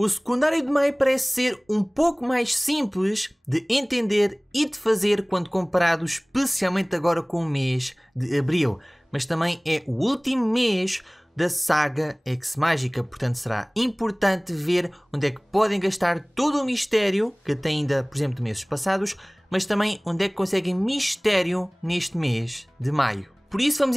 O secundário de maio parece ser um pouco mais simples de entender e de fazer quando comparado especialmente agora com o mês de abril, mas também é o último mês da saga Ex Mágica, portanto será importante ver onde é que podem gastar todo o mistério que tem ainda, por exemplo, de meses passados, mas também onde é que conseguem mistério neste mês de maio. Por isso vamos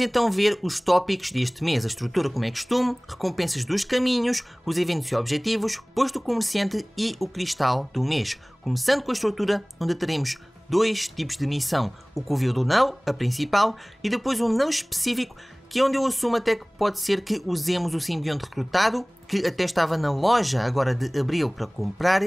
então ver os tópicos deste mês, a estrutura como é costume, recompensas dos caminhos, os eventos e objetivos, posto comerciante e o cristal do mês. Começando com a estrutura onde teremos dois tipos de missão, o covil do não, a principal, e depois um não específico, que é onde eu assumo até que pode ser que usemos o simbionte recrutado, que até estava na loja agora de abril para comprar,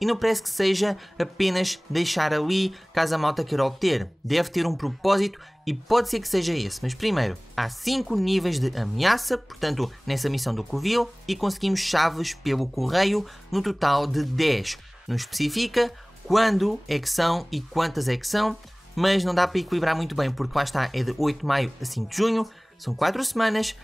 e não parece que seja apenas deixar ali caso a malta queira obter. Deve ter um propósito e pode ser que seja esse. Mas primeiro, há 5 níveis de ameaça, portanto, nessa missão do Covil, e conseguimos chaves pelo correio no total de 10. Não especifica quando é que são e quantas é que são, mas não dá para equilibrar muito bem, porque lá está, é de 8 de maio a 5 de junho, são 4 semanas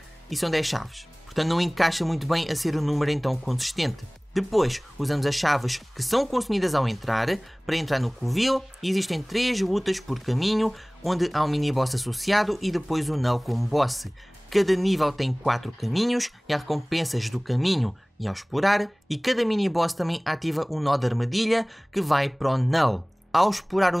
e são 10 chaves. Portanto, não encaixa muito bem a ser um número então consistente. Depois, usamos as chaves que são consumidas ao entrar para entrar no covil existem três lutas por caminho, onde há um mini boss associado e depois o Null como boss. Cada nível tem 4 caminhos e há recompensas do caminho e ao explorar, e cada mini boss também ativa um nó de armadilha que vai para o Null. Ao explorar o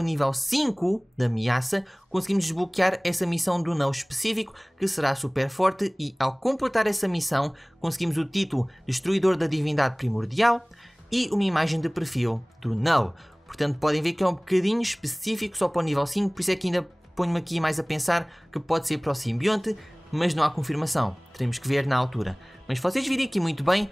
nível 5 da ameaça, conseguimos desbloquear essa missão do não específico, que será super forte, e ao completar essa missão, conseguimos o título Destruidor da Divindade Primordial e uma imagem de perfil do Null. Portanto, podem ver que é um bocadinho específico só para o nível 5, por isso é que ainda ponho-me aqui mais a pensar que pode ser para o simbionte, mas não há confirmação. Teremos que ver na altura. Mas vocês virem aqui muito bem,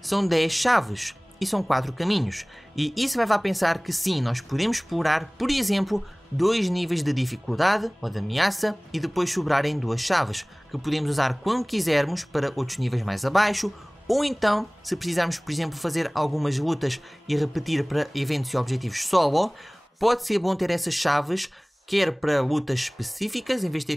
são 10 chaves e são quatro caminhos. E isso vai a pensar que sim, nós podemos explorar, por exemplo, dois níveis de dificuldade ou de ameaça e depois sobrarem duas chaves, que podemos usar quando quisermos para outros níveis mais abaixo, ou então, se precisarmos, por exemplo, fazer algumas lutas e repetir para eventos e objetivos solo, pode ser bom ter essas chaves quer para lutas específicas, em vez de ter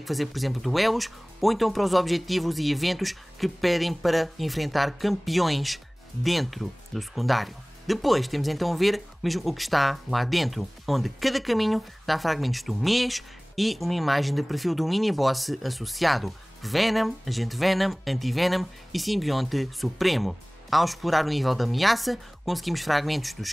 que fazer, por exemplo, duelos, ou então para os objetivos e eventos que pedem para enfrentar campeões dentro do secundário. Depois temos então a ver mesmo o que está lá dentro, onde cada caminho dá fragmentos do mês e uma imagem de perfil do mini-boss associado, Venom, Agente Venom, Anti-Venom e Simbionte Supremo. Ao explorar o nível da ameaça, conseguimos fragmentos dos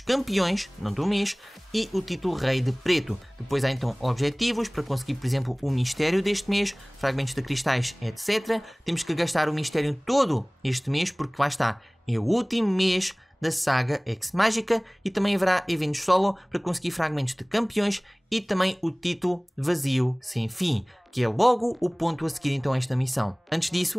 campeões, não do mês, e o título Rei de Preto. Depois há então objetivos para conseguir, por exemplo, o mistério deste mês, fragmentos de cristais, etc. Temos que gastar o mistério todo este mês, porque lá está, é o último mês da saga Ex Mágica e também haverá eventos solo para conseguir fragmentos de campeões e também o título Vazio Sem Fim, que é logo o ponto a seguir então a esta missão. Antes disso,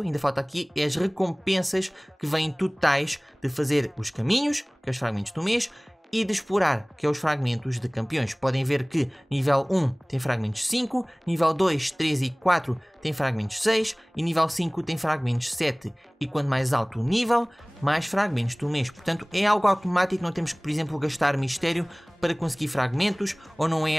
ainda falta aqui as recompensas que vêm totais de fazer os caminhos, que é os fragmentos do mês, e de explorar, que é os fragmentos de campeões. Podem ver que nível 1 tem fragmentos 5, nível 2, 3 e 4 tem fragmentos 6 e nível 5 tem fragmentos 7. E quanto mais alto o nível, mais fragmentos do mês. Portanto, é algo automático, não temos que, por exemplo, gastar mistério para conseguir fragmentos, ou não é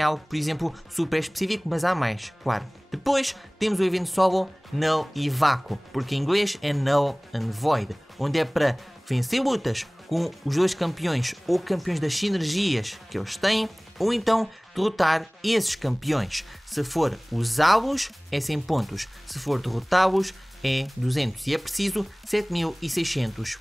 algo, por exemplo, super específico, mas há mais, claro. Depois temos o evento solo Null e Vácuo, porque em inglês é Null and Void, onde é para vencer lutas com os dois campeões ou campeões das sinergias que eles têm, ou então derrotar esses campeões. Se for usá-los, é 100 pontos. Se for derrotá-los, é 200. E é preciso 7600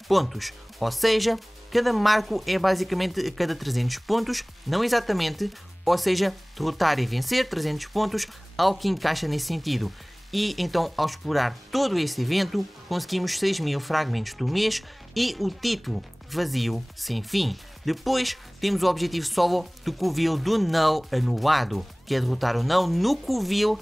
pontos. Ou seja, cada marco é basicamente a cada 300 pontos, não exatamente, ou seja, derrotar e vencer 300 pontos, algo que encaixa nesse sentido. E então, ao explorar todo esse evento, conseguimos 6000 fragmentos do mês e o título vazio sem fim. Depois temos o objetivo solo do Covil do não anulado, que é derrotar o não no Covil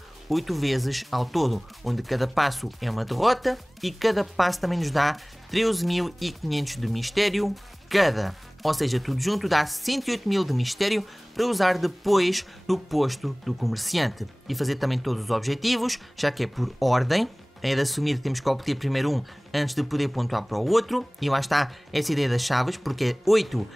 8 vezes ao todo, onde cada passo é uma derrota e cada passo também nos dá 13.500 de mistério cada. Ou seja, tudo junto dá 108.000 de mistério para usar depois no posto do comerciante. E fazer também todos os objetivos, já que é por ordem, é de assumir que temos que obter primeiro um antes de poder pontuar para o outro. E lá está essa ideia das chaves, porque é 8,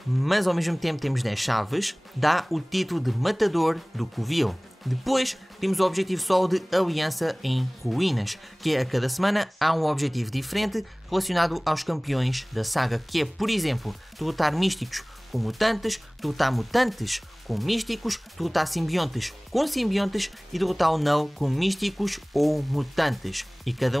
mas ao mesmo tempo temos 10 chaves, dá o título de Matador do Covil. Depois temos o objetivo solo de Aliança em Ruínas, que é a cada semana há um objetivo diferente relacionado aos campeões da saga, que é, por exemplo, derrotar místicos com mutantes, derrotar mutantes com místicos, derrotar simbiontes com simbiontes e derrotar o Null com místicos ou mutantes. E cada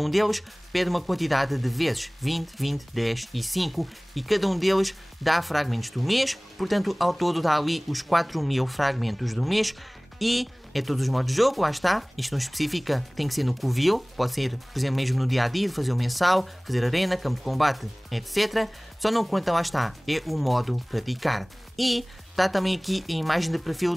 um deles pede uma quantidade de vezes, 20, 20, 10 e 5, e cada um deles dá fragmentos do mês, portanto ao todo dá ali os 4000 fragmentos do mês e é todos os modos de jogo, lá está. Isto não especifica, tem que ser no Covil, pode ser, por exemplo, mesmo no dia a dia, fazer o mensal, fazer arena, campo de combate, etc. Só não conta, lá está, é o modo praticar. E está também aqui a imagem de perfil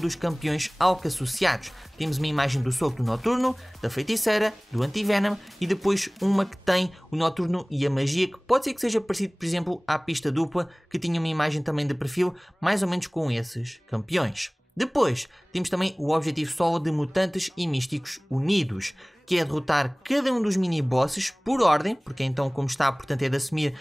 dos campeões Alca associados. Temos uma imagem do soco do Noturno, da Feiticeira, do Anti-Venom e depois uma que tem o Noturno e a Magia, que pode ser que seja parecido, por exemplo, à pista dupla, que tinha uma imagem também de perfil mais ou menos com esses campeões. Depois, temos também o objetivo solo de Mutantes e Místicos Unidos, que é derrotar cada um dos mini-bosses por ordem, porque então como está, portanto é de assumir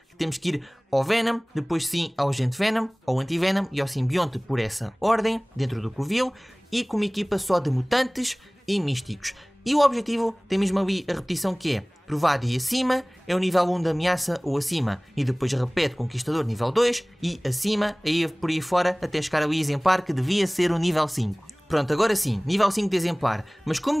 que temos que ir ao Venom, depois sim ao Agente Venom, ao Anti-Venom e ao Simbionte por essa ordem, dentro do Covil, e com uma equipa só de Mutantes e Místicos. E o objetivo tem mesmo ali a repetição que é provado e acima é o nível 1 da ameaça ou acima, e depois repete conquistador nível 2 e acima, aí por aí fora até chegar ao exemplar que devia ser o nível 5. Pronto, agora sim, nível 5 de exemplar, mas como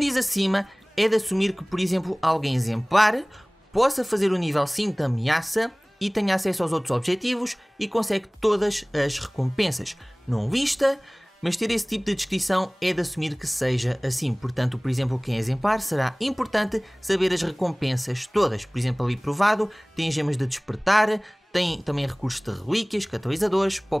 diz acima, é de assumir que, por exemplo, alguém exemplar possa fazer o nível 5 da ameaça e tenha acesso aos outros objetivos e consegue todas as recompensas. Não vista, mas ter esse tipo de descrição é de assumir que seja assim. Portanto, por exemplo, quem é exemplar será importante saber as recompensas todas. Por exemplo, ali provado, tem gemas de despertar, tem também recursos de relíquias, catalisadores, pó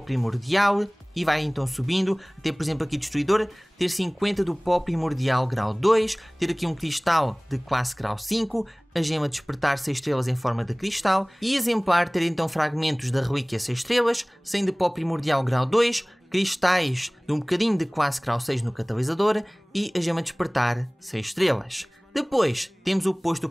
primordial e vai então subindo até, por exemplo, aqui destruidor, ter 50 do pó primordial grau 2, ter aqui um cristal de classe grau 5, a gema despertar 6 estrelas em forma de cristal e exemplar ter então fragmentos da relíquia 6 estrelas, 100 de pó primordial grau 2, cristais de um bocadinho de classe grau 6 no catalisador e a gema despertar 6 estrelas. Depois temos o posto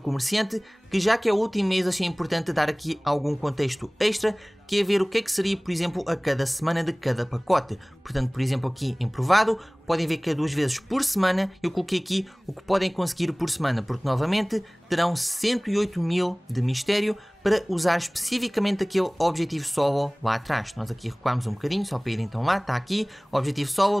comerciante, que já que é o último mês achei importante dar aqui algum contexto extra, que é ver o que é que seria, por exemplo, a cada semana de cada pacote. Portanto, por exemplo, aqui em provado, podem ver que é duas vezes por semana, eu coloquei aqui o que podem conseguir por semana, porque novamente terão 108 mil de mistério para usar especificamente aquele objetivo solo lá atrás. Nós aqui recuamos um bocadinho, só para ir então lá, está aqui, objetivo solo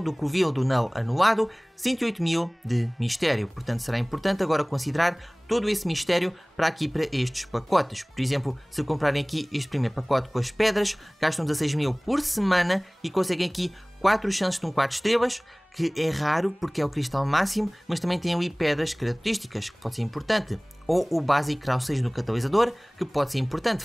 do Covil do Null anulado, 108 mil de mistério. Portanto, será importante agora considerar todo esse mistério para aqui para estes pacotes. Por exemplo, se comprarem aqui este primeiro pacote com as pedras, gastam 16 mil por semana e conseguem aqui 4 chances de um 4 estrelas, que é raro porque é o cristal máximo, mas também tem ali pedras características, que pode ser importante ou o Basic Grau 6 no catalisador, que pode ser importante,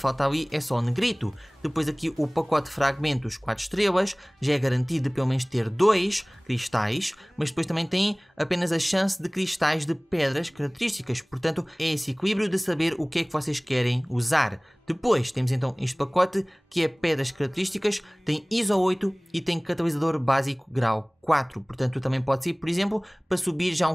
falta ali é só o negrito. Depois aqui o pacote fragmentos 4 estrelas, já é garantido de pelo menos ter 2 cristais, mas depois também tem apenas a chance de cristais de pedras características, portanto é esse equilíbrio de saber o que é que vocês querem usar. Depois temos então este pacote que é pedras características, tem ISO 8 e tem catalisador básico grau 4. Portanto, também pode ser, por exemplo, para subir já um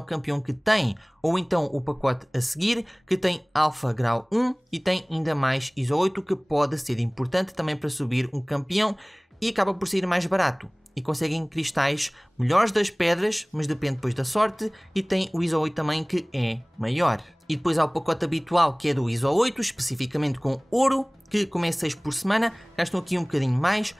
campeão que tem, ou então o pacote a seguir que tem alfa grau 1 e tem ainda mais ISO 8 que pode ser importante também para subir um campeão e acaba por ser mais barato e conseguem cristais melhores das pedras, mas depende depois da sorte, e tem o ISO 8 também que é maior. E depois há o pacote habitual que é do ISO 8, especificamente com ouro, que como é 6 por semana, gastam aqui um bocadinho mais,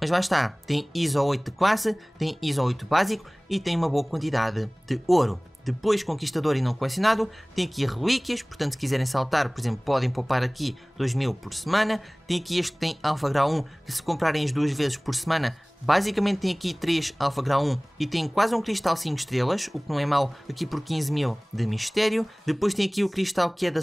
mas lá está, tem ISO 8 de classe, tem ISO 8 básico e tem uma boa quantidade de ouro. Depois, conquistador e não colecionado, tem aqui relíquias, portanto se quiserem saltar, por exemplo, podem poupar aqui 2000 por semana. Tem aqui este que tem alfa grau 1, que se comprarem as duas vezes por semana, Basicamente tem aqui 3 Alpha Grau 1 e tem quase um cristal 5 estrelas, o que não é mau aqui por 15 mil de mistério. Depois tem aqui o cristal que é da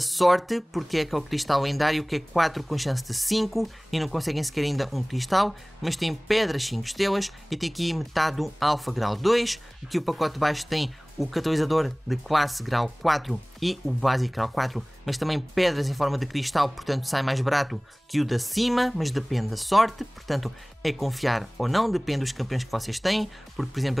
sorte, porque é aquele cristal lendário que é 4 com chance de 5 e não conseguem sequer ainda um cristal. Mas tem pedras 5 estrelas e tem aqui metade do Alpha Grau 2. Aqui o pacote baixo tem o catalisador de classe grau 4 e o básico grau 4, mas também pedras em forma de cristal, portanto sai mais barato que o da cima, mas depende da sorte, portanto é confiar ou não, depende dos campeões que vocês têm, porque por exemplo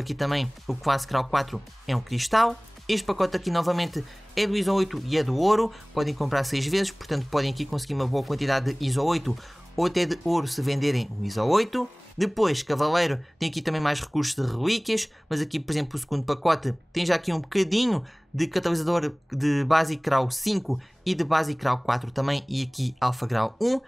aqui também o classe grau 4 é um cristal, este pacote aqui novamente é do ISO 8 e é do ouro, podem comprar 6 vezes, portanto podem aqui conseguir uma boa quantidade de ISO 8 ou até de ouro se venderem o ISO 8. Depois, Cavaleiro tem aqui também mais recursos de relíquias, mas aqui, por exemplo, o segundo pacote tem já aqui um bocadinho de catalisador de Basic Grau 5 e de Basic Grau 4 também, e aqui Alpha Grau 1,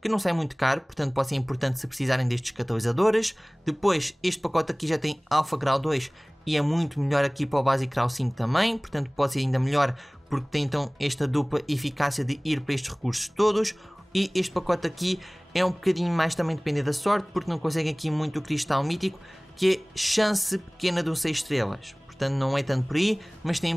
que não sai muito caro, portanto pode ser importante se precisarem destes catalisadores. Depois, este pacote aqui já tem Alpha Grau 2 e é muito melhor aqui para o Basic Grau 5 também, portanto pode ser ainda melhor porque tem então esta dupla eficácia de ir para estes recursos todos. E este pacote aqui é um bocadinho mais também depender da sorte, porque não conseguem aqui muito o cristal mítico, que é chance pequena de um 6 estrelas. Portanto, não é tanto por aí, mas tem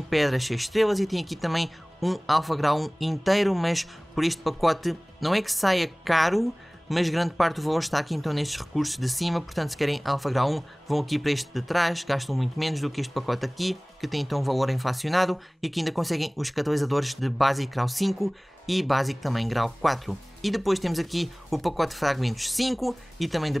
pedras 6 estrelas e tem aqui também um Alpha Grau 1 inteiro, mas por este pacote não é que saia caro, mas grande parte do valor está aqui então nestes recursos de cima, portanto se querem Alpha Grau 1 vão aqui para este de trás, gastam muito menos do que este pacote aqui, que tem então um valor inflacionado e que ainda conseguem os catalisadores de Basic Grau 5 e Basic também Grau 4. E depois temos aqui o pacote de fragmentos 5 e também de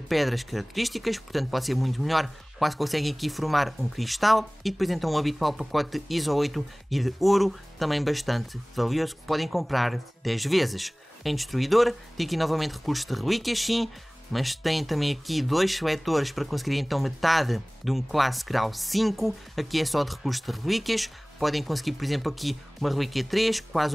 pedras características, portanto pode ser muito melhor, quase conseguem aqui formar um cristal. E depois então o habitual pacote ISO 8 e de ouro, também bastante valioso, que podem comprar 10 vezes. Em destruidor, tem aqui novamente recursos de relíquias, sim, mas tem também aqui dois seletores para conseguir então metade de um classe grau 5, aqui é só de recursos de relíquias, podem conseguir por exemplo aqui uma relíquia 3, quase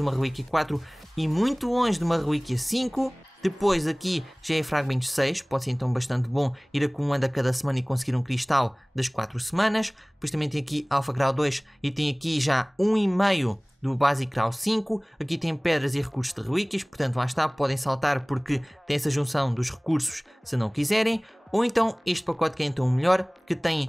uma relíquia 4 e muito longe de uma relíquia 5. Depois aqui já é fragmentos 6, pode ser então bastante bom ir acumulando a cada semana e conseguir um cristal das 4 semanas. Depois também tem aqui Alpha Grau 2 e tem aqui já 1,5 do Basic Grau 5. Aqui tem pedras e recursos de relíquias, portanto lá está, podem saltar porque tem essa junção dos recursos se não quiserem. Ou então este pacote que é então o melhor, que tem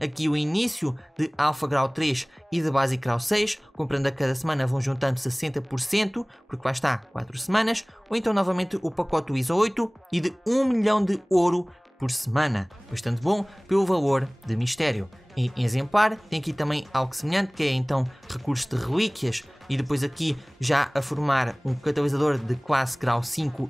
aqui o início de Alpha Grau 3 e de Basic Grau 6, comprando a cada semana vão juntando 60%, porque lá está 4 semanas, ou então novamente o pacote do ISO 8 e de 1 milhão de ouro por semana, bastante bom pelo valor de mistério. Em exemplar, tem aqui também algo semelhante, que é então recursos de relíquias, e depois aqui já a formar um catalisador de classe grau 5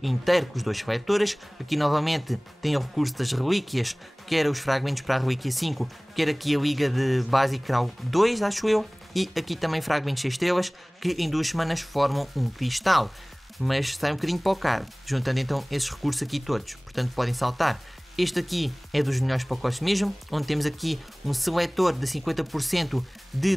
inteiro com os dois seletores. Aqui novamente tem o recurso das relíquias, quer os fragmentos para a relíquia 5, quer aqui a liga de Basic grau 2, acho eu. E aqui também fragmentos 6 estrelas, que em duas semanas formam um cristal. Mas sai um bocadinho para o caro, juntando então esses recursos aqui todos. Portanto podem saltar este aqui é dos melhores pacotes mesmo, onde temos aqui um seletor de 50% de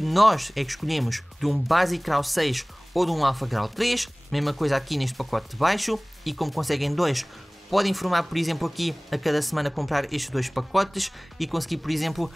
nós é que escolhemos de um Basic Grau 6 ou de um Alpha Grau 3, mesma coisa aqui neste pacote de baixo, e como conseguem dois, podem formar por exemplo aqui a cada semana comprar estes dois pacotes. E conseguir por exemplo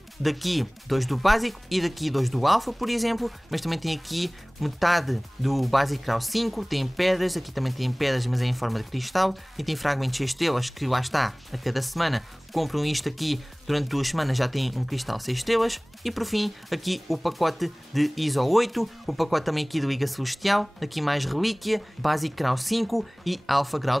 daqui dois do básico e daqui dois do alfa, por exemplo, mas também tem aqui metade do básico grau 5, tem pedras, aqui também tem pedras, mas é em forma de cristal, e tem fragmentos 6 estrelas, que lá está, a cada semana compram isto aqui, durante duas semanas já tem um cristal 6 estrelas, e por fim, aqui o pacote de ISO 8, o pacote também aqui do Liga Celestial, aqui mais relíquia, básico grau 5 e alfa grau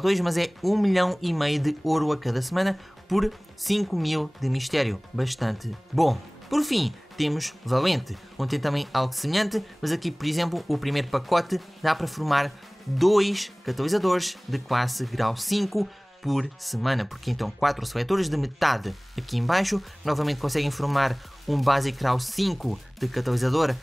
2, mas é 1 milhão e meio de ouro a cada semana, por 5 mil de mistério. Bastante bom. Por fim, temos Valente, onde tem também algo semelhante, mas aqui, por exemplo, o primeiro pacote dá para formar dois catalisadores de classe grau 5 por semana, porque então 4 seletores de metade aqui embaixo, novamente conseguem formar um Basic Grau 5 de catalisador,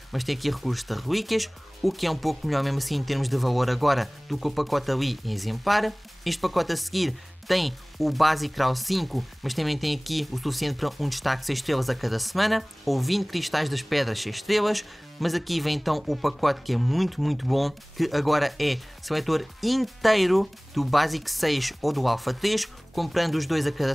mas tem aqui recursos de relíquias, o que é um pouco melhor mesmo assim em termos de valor agora do que o pacote ali em exemplar. Este pacote a seguir tem o Basic Grau 5, mas também tem aqui o suficiente para um destaque 6 estrelas a cada semana, ou 20 cristais das pedras 6 estrelas, mas aqui vem então o pacote que é muito muito bom, que agora é seletor inteiro do Basic 6 ou do Alpha 3, comprando os dois a cada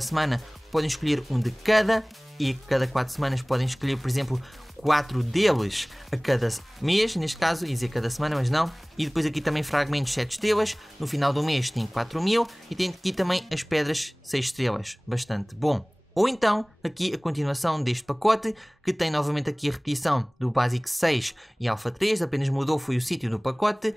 semana, podem escolher um de cada, e cada 4 semanas podem escolher por exemplo 4 deles a cada mês, neste caso, ia dizer cada semana, mas não. E depois aqui também fragmentos 7 estrelas, no final do mês tem 4 mil e tem aqui também as pedras 6 estrelas, bastante bom. Ou então, aqui a continuação deste pacote, que tem novamente aqui a repetição do Basic 6 e Alpha 3, apenas mudou foi o sítio do pacote,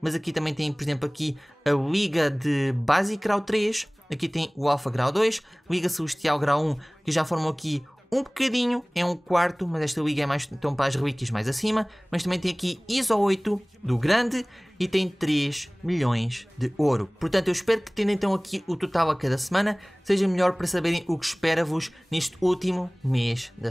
mas aqui também tem, por exemplo, aqui a Liga de Basic Grau 3, aqui tem o Alpha Grau 2, Liga Celestial Grau 1, que já formam aqui um bocadinho, é um quarto, mas esta liga é mais então para as relíquias mais acima, mas também tem aqui ISO 8 do grande e tem 3 milhões de ouro. Portanto, eu espero que tendo então aqui o total a cada semana, seja melhor para saberem o que espera-vos neste último mês da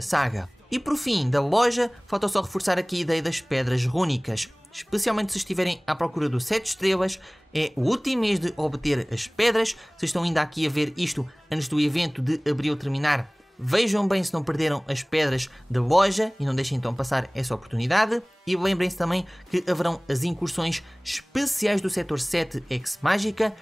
saga. E por fim, da loja, falta só reforçar aqui a ideia das pedras rúnicas. especialmente se estiverem à procura do 7 estrelas. É o último mês de obter as pedras. Se estão ainda aqui a ver isto antes do evento de abril terminar, Vejam bem se não perderam as pedras da loja e não deixem então passar essa oportunidade. E lembrem-se também que haverão as incursões especiais do setor 7 X Mágica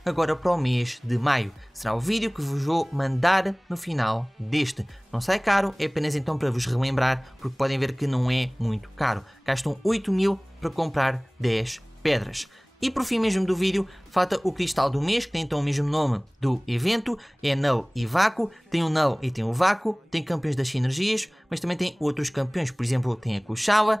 agora para o mês de maio. Será o vídeo que vos vou mandar no final deste. Não sai caro, é apenas então para vos relembrar, porque podem ver que não é muito caro. Gastam 8 mil para comprar 10 pedras. E por fim mesmo do vídeo, falta o cristal do mês, que tem então o mesmo nome do evento, é Null e Vácuo, tem o Null e tem o Vácuo, tem campeões das sinergias, mas também tem outros campeões, por exemplo, tem a Kuchawa,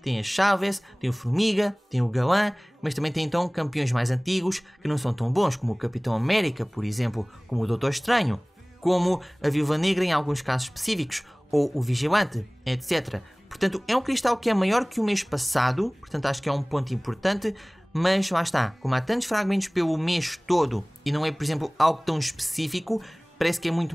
tem a Chaves, tem o Formiga, tem o Galã, mas também tem então campeões mais antigos, que não são tão bons, como o Capitão América, por exemplo, como o Doutor Estranho, como a Viúva Negra em alguns casos específicos, ou o Vigilante, etc. Portanto, é um cristal que é maior que o mês passado, portanto acho que é um ponto importante, mas lá está, como há tantos fragmentos pelo mês todo e não é, por exemplo, algo tão específico, parece que é muito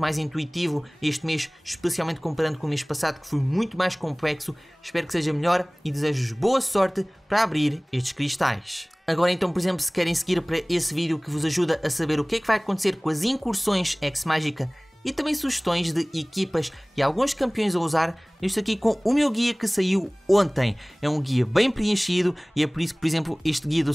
mais intuitivo este mês, especialmente comparando com o mês passado, que foi muito mais complexo. Espero que seja melhor e desejo-vos boa sorte para abrir estes cristais. Agora então, por exemplo, se querem seguir para esse vídeo que vos ajuda a saber o que é que vai acontecer com as incursões X-Mágica e também sugestões de equipas e alguns campeões a usar, estou aqui com o meu guia que saiu ontem. É um guia bem preenchido e é por isso que, por exemplo, este guia do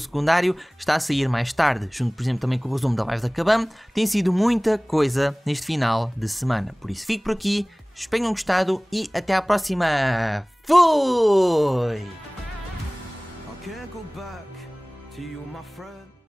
secundário está a sair mais tarde, junto, por exemplo, também com o resumo da live da Kabam. Tem sido muita coisa neste final de semana. Por isso, fico por aqui, espero que tenham gostado e até à próxima. Fui!